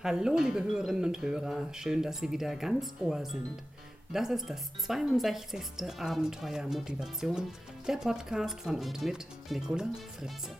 Hallo, liebe Hörerinnen und Hörer, schön, dass Sie wieder ganz Ohr sind. Das ist das 62. Abenteuer Motivation, der Podcast von und mit Nicola Fritze.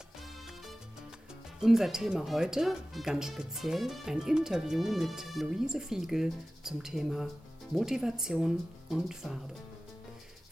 Unser Thema heute, ganz speziell, ein Interview mit Luise Fiegel zum Thema Motivation und Farbe.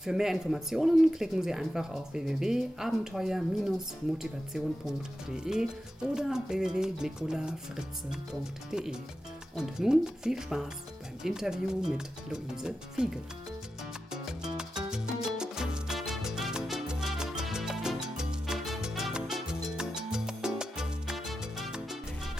Für mehr Informationen klicken Sie einfach auf www.abenteuer-motivation.de oder www.nicolafritze.de. Und nun viel Spaß beim Interview mit Luise Fiegel.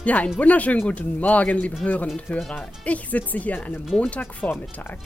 Ja, einen wunderschönen guten Morgen, liebe Hörerinnen und Hörer. Ich sitze hier an einem Montagvormittag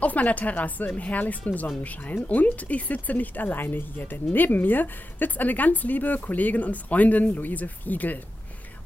auf meiner Terrasse im herrlichsten Sonnenschein und ich sitze nicht alleine hier, denn neben mir sitzt eine ganz liebe Kollegin und Freundin Luise Fiegel.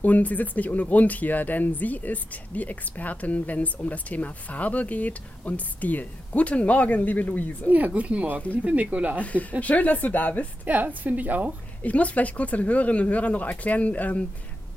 Und sie sitzt nicht ohne Grund hier, denn sie ist die Expertin, wenn es um das Thema Farbe geht und Stil. Guten Morgen, liebe Luise. Ja, guten Morgen, liebe Nicola. Schön, dass du da bist. Ja, das finde ich auch. Ich muss vielleicht kurz den Hörerinnen und Hörern noch erklären, ähm,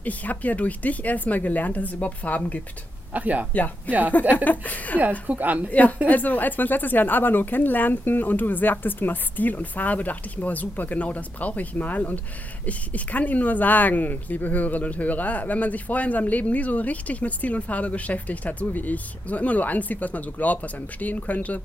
ich habe ja durch dich erstmal gelernt, dass es überhaupt Farben gibt. Ach ja. Ja. Ja, ja guck an. Ja, also als wir uns letztes Jahr in Abano kennenlernten und du sagtest, du machst Stil und Farbe, dachte ich mir, super, genau das brauche ich mal. Und ich, ich kann Ihnen nur sagen, liebe Hörerinnen und Hörer, wenn man sich vorher in seinem Leben nie so richtig mit Stil und Farbe beschäftigt hat, so wie ich, so immer nur anzieht, was man so glaubt, was einem stehen könnte,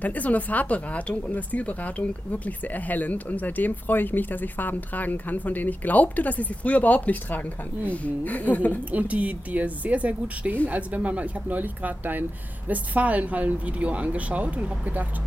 dann ist so eine Farbberatung und eine Stilberatung wirklich sehr erhellend. Und seitdem freue ich mich, dass ich Farben tragen kann, von denen ich glaubte, dass ich sie früher überhaupt nicht tragen kann. Mhm, mhm. Und die dir sehr, sehr gut stehen. Also wenn man mal, ich habe neulich gerade dein Westfalenhallen-Video angeschaut und habe gedacht,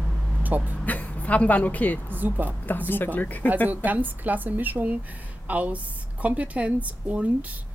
top. Farben waren okay. Super. Da habe ich ja Glück. Also ganz klasse Mischung aus Kompetenz und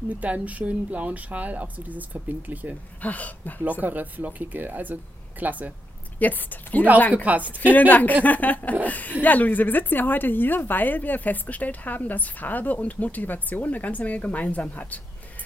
mit deinem schönen blauen Schal auch so dieses verbindliche, Ach, lockere, flockige. Also klasse. Jetzt, Gut vielen Dank. aufgepasst. Vielen Dank. ja, Luise, wir sitzen ja heute hier, weil wir festgestellt haben, dass Farbe und Motivation eine ganze Menge gemeinsam hat.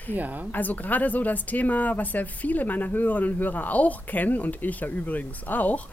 Ja. Also gerade so das Thema, was ja viele meiner Hörerinnen und Hörer auch kennen und ich ja übrigens auch.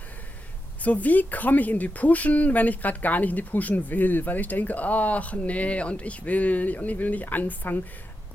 So, wie komme ich in die Puschen, wenn ich gerade gar nicht in die Puschen will? Weil ich denke, ach nee, und ich will nicht und ich will nicht anfangen.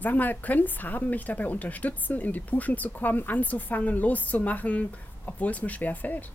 Sag mal, können Farben mich dabei unterstützen, in die Puschen zu kommen, anzufangen, loszumachen, obwohl es mir schwer fällt?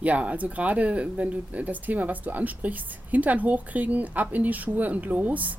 Ja, also gerade wenn du das Thema, was du ansprichst, Hintern hochkriegen, ab in die Schuhe und los,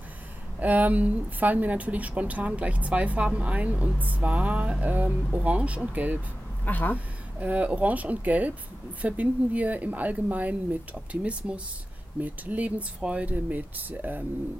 ähm, fallen mir natürlich spontan gleich zwei Farben ein und zwar ähm, Orange und Gelb. Aha. Äh, Orange und Gelb verbinden wir im Allgemeinen mit Optimismus, mit Lebensfreude, mit ähm,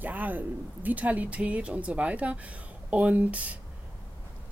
ja, Vitalität und so weiter. Und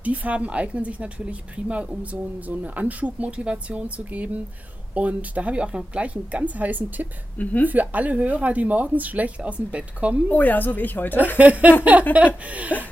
die Farben eignen sich natürlich prima, um so, so eine Anschubmotivation zu geben. Und da habe ich auch noch gleich einen ganz heißen Tipp Mhm. für alle Hörer, die morgens schlecht aus dem Bett kommen. Oh ja, so wie ich heute.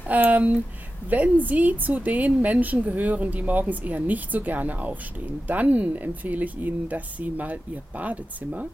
Ähm, wenn Sie zu den Menschen gehören, die morgens eher nicht so gerne aufstehen, dann empfehle ich Ihnen, dass Sie mal Ihr Badezimmer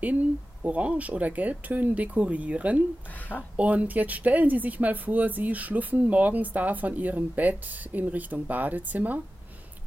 in Orange- oder Gelbtönen dekorieren. Aha. Und jetzt stellen Sie sich mal vor, Sie schluffen morgens da von Ihrem Bett in Richtung Badezimmer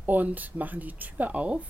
und machen die Tür auf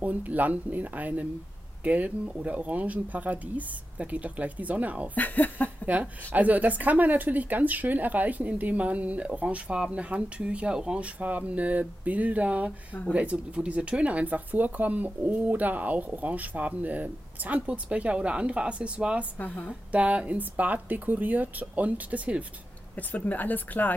und landen in einem gelben oder orangen Paradies. Da geht doch gleich die Sonne auf. ja? Also das kann man natürlich ganz schön erreichen, indem man orangefarbene Handtücher, orangefarbene Bilder Aha. oder so, wo diese Töne einfach vorkommen oder auch orangefarbene Zahnputzbecher oder andere Accessoires Aha. da ins Bad dekoriert und das hilft. Jetzt wird mir alles klar.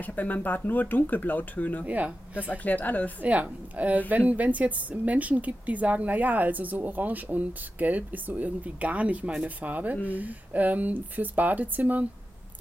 Ich habe in meinem Bad nur dunkelblautöne. Ja, Das erklärt alles. ja. Äh, wenn es jetzt Menschen gibt, die sagen, naja, also so orange und gelb ist so irgendwie gar nicht meine Farbe Mhm. ähm, fürs Badezimmer,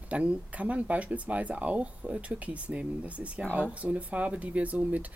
dann kann man beispielsweise auch äh, Türkis nehmen. Das ist ja Aha. auch so eine Farbe, die wir so mit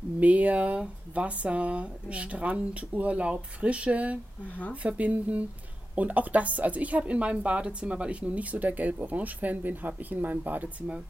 Meer, Wasser, Ja. Strand, Urlaub, Frische Aha. verbinden. Und auch das, also ich habe in meinem Badezimmer, weil ich nun nicht so der Gelb-Orange-Fan bin, habe ich in meinem Badezimmer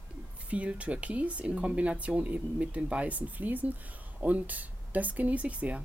viel Türkis in Mhm. Kombination eben mit den weißen Fliesen. Und das genieße ich sehr.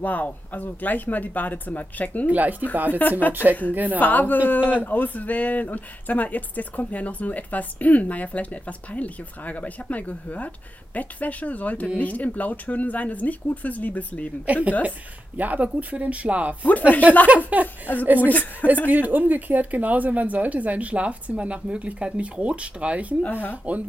Wow, also gleich mal die Badezimmer checken. Gleich die Badezimmer checken, genau. Farbe auswählen. Und sag mal, jetzt, jetzt kommt mir ja noch so eine etwas, naja, vielleicht eine etwas peinliche Frage, aber ich habe mal gehört, Bettwäsche sollte Mhm. nicht in Blautönen sein, das ist nicht gut fürs Liebesleben. Stimmt das? Ja, aber gut für den Schlaf. gut für den Schlaf. Also Es, gut. ist, es gilt umgekehrt genauso, man sollte sein Schlafzimmer nach Möglichkeit nicht rot streichen. Aha. Und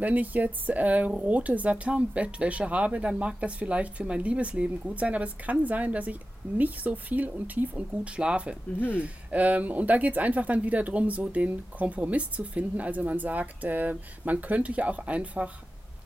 wenn ich jetzt äh, rote Satin-Bettwäsche habe, dann mag das vielleicht für mein Liebesleben gut sein, aber es kann sein, dass ich nicht so viel und tief und gut schlafe. Mhm. Ähm, und da geht es einfach dann wieder darum, so den Kompromiss zu finden. Also man sagt, äh, man könnte ja auch einfach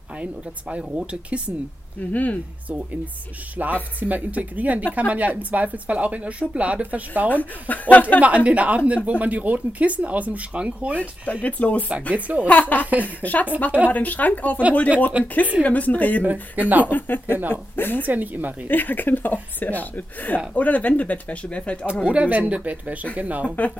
ein oder zwei rote Kissen Mhm. so ins Schlafzimmer integrieren. Die kann man ja im Zweifelsfall auch in der Schublade verstauen. Und immer an den Abenden, wo man die roten Kissen aus dem Schrank holt, Dann geht's los. dann geht's los. Schatz, mach doch mal den Schrank auf und hol die roten Kissen, wir müssen reden. genau, genau. Man muss ja nicht immer reden. Ja, genau, sehr Ja, schön. ja. Oder eine Wendebettwäsche wäre vielleicht auch noch eine Oder Lösung. Wendebettwäsche, genau,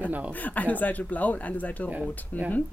genau. Eine ja. Seite blau und eine Seite rot. ja. Mhm.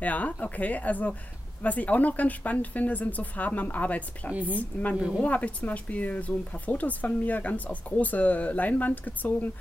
Ja, okay. Also was ich auch noch ganz spannend finde, sind so Farben am Arbeitsplatz. Mhm. In meinem Mhm. Büro habe ich zum Beispiel so ein paar Fotos von mir ganz auf große Leinwand gezogen.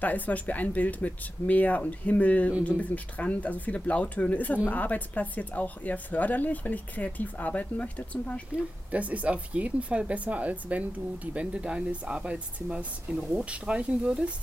Da ist zum Beispiel ein Bild mit Meer und Himmel und so ein Mhm. bisschen Strand, also viele Blautöne. Ist auf dem Mhm. Arbeitsplatz jetzt auch eher förderlich, wenn ich kreativ arbeiten möchte zum Beispiel? Das ist auf jeden Fall besser, als wenn du die Wände deines Arbeitszimmers in Rot streichen würdest.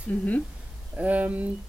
Ähm,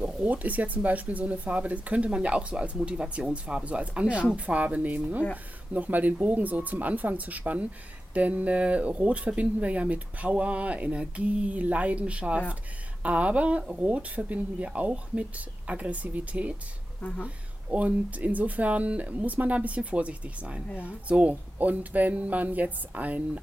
Rot ist ja zum Beispiel so eine Farbe, das könnte man ja auch so als Motivationsfarbe, so als Anschubfarbe nehmen. Ne? Ja. Um Nochmal den Bogen so zum Anfang zu spannen. Denn äh, Rot verbinden wir ja mit Power, Energie, Leidenschaft. Aber Rot verbinden wir auch mit Aggressivität. Aha. Und insofern muss man da ein bisschen vorsichtig sein. Ja. So, und wenn man jetzt ein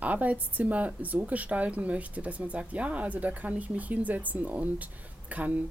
Arbeitszimmer so gestalten möchte, dass man sagt, ja, also da kann ich mich hinsetzen und kann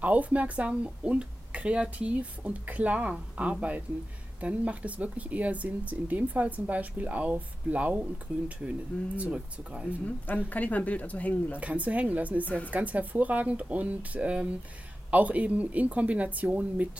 aufmerksam und kreativ und klar arbeiten, dann macht es wirklich eher Sinn, in dem Fall zum Beispiel auf Blau- und Grüntöne Mhm. zurückzugreifen. Mhm. Dann kann ich mein Bild also hängen lassen. Kannst du hängen lassen, ist ja ganz hervorragend und ähm, auch eben in Kombination mit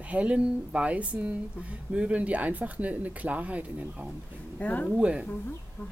hellen, weißen Mhm. Möbeln, die einfach eine, eine Klarheit in den Raum bringen, Ja. eine Ruhe. Mhm, mhm.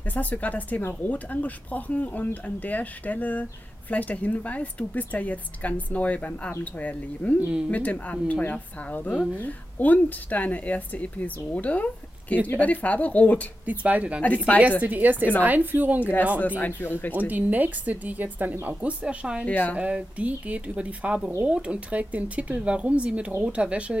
Jetzt hast du gerade das Thema Rot angesprochen und an der Stelle vielleicht der Hinweis, du bist ja jetzt ganz neu beim Abenteuerleben Mhm, mit dem mhm, Abenteuer Farbe. Mhm. und deine erste Episode geht über die Farbe Rot. Die zweite dann. Ah, die die, zweite. erste, die erste Genau. ist Einführung, Die genau. erste und die, Einführung. Und die nächste, die jetzt dann im August erscheint, Ja. äh, die geht über die Farbe Rot und trägt den Titel, warum sie mit roter Wäsche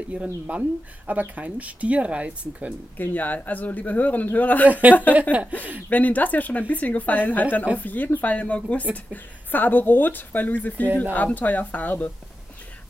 ihren Mann, aber keinen Stier reizen können. Genial. Also, liebe Hörerinnen und Hörer, wenn Ihnen das ja schon ein bisschen gefallen hat, dann auf jeden Fall im August Farbe Rot bei Luise Fiegel, Genau. Abenteuer Farbe.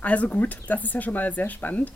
Also gut, das ist ja schon mal sehr spannend.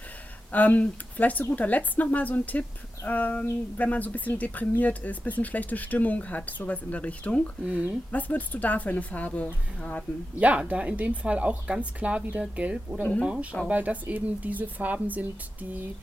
Ähm, vielleicht zu guter Letzt nochmal so ein Tipp, ähm, wenn man so ein bisschen deprimiert ist, ein bisschen schlechte Stimmung hat, sowas in der Richtung. Mhm. Was würdest du da für eine Farbe raten? Ja, da in dem Fall auch ganz klar wieder gelb oder Mhm, orange, auch. weil das eben diese Farben sind, die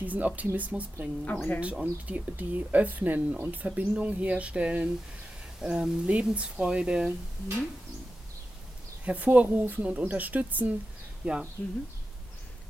diesen Optimismus bringen Okay. und, und die, die öffnen und Verbindung herstellen, ähm, Lebensfreude Mhm. hervorrufen und unterstützen. Ja, Mhm.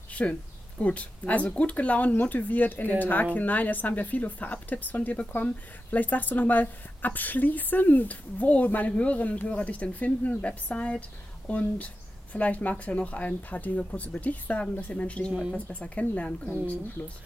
Schön. Gut. Ja. Also gut gelaunt, motiviert in den Genau. Tag hinein. Jetzt haben wir viele Farbtipps von dir bekommen. Vielleicht sagst du nochmal abschließend, wo meine Hörerinnen und Hörer dich denn finden, Website und vielleicht magst du ja noch ein paar Dinge kurz über dich sagen, dass die Menschen dich noch Mhm. etwas besser kennenlernen können Mhm. zum Schluss.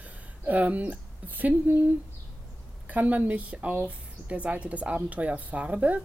Ähm, finden kann man mich auf der Seite des Abenteuer Farbe.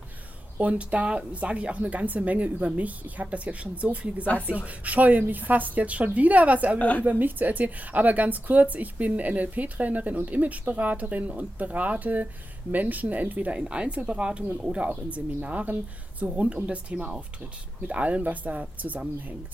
Und da sage ich auch eine ganze Menge über mich. Ich habe das jetzt schon so viel gesagt. So. Ich scheue mich fast jetzt schon wieder, was über, über mich zu erzählen. Aber ganz kurz, ich bin NLP-Trainerin und Imageberaterin und berate Menschen entweder in Einzelberatungen oder auch in Seminaren so rund um das Thema Auftritt. Mit allem, was da zusammenhängt.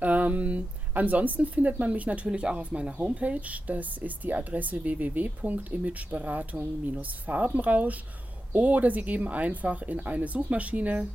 Ähm, ansonsten findet man mich natürlich auch auf meiner Homepage. Das ist die Adresse www.imageberatung-farbenrausch. Oder Sie geben einfach in eine Suchmaschine,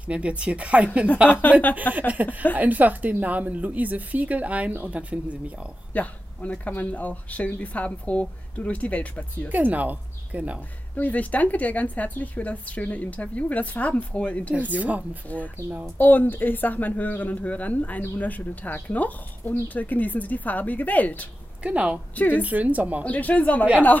ich nenne jetzt hier keinen Namen, einfach den Namen Luise Fiegel ein und dann finden Sie mich auch. Ja, und dann kann man auch schön wie farbenfroh du durch die Welt spazierst. Genau, genau. Luise, ich danke dir ganz herzlich für das schöne Interview, für das farbenfrohe Das Interview. ist farbenfroh, genau. Und ich sage meinen Hörerinnen und Hörern einen wunderschönen Tag noch und äh, genießen Sie die farbige Welt. Genau. Tschüss. Den schönen Sommer. Und den schönen Sommer, ja, genau.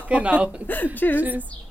genau. Tschüss. Tschüss.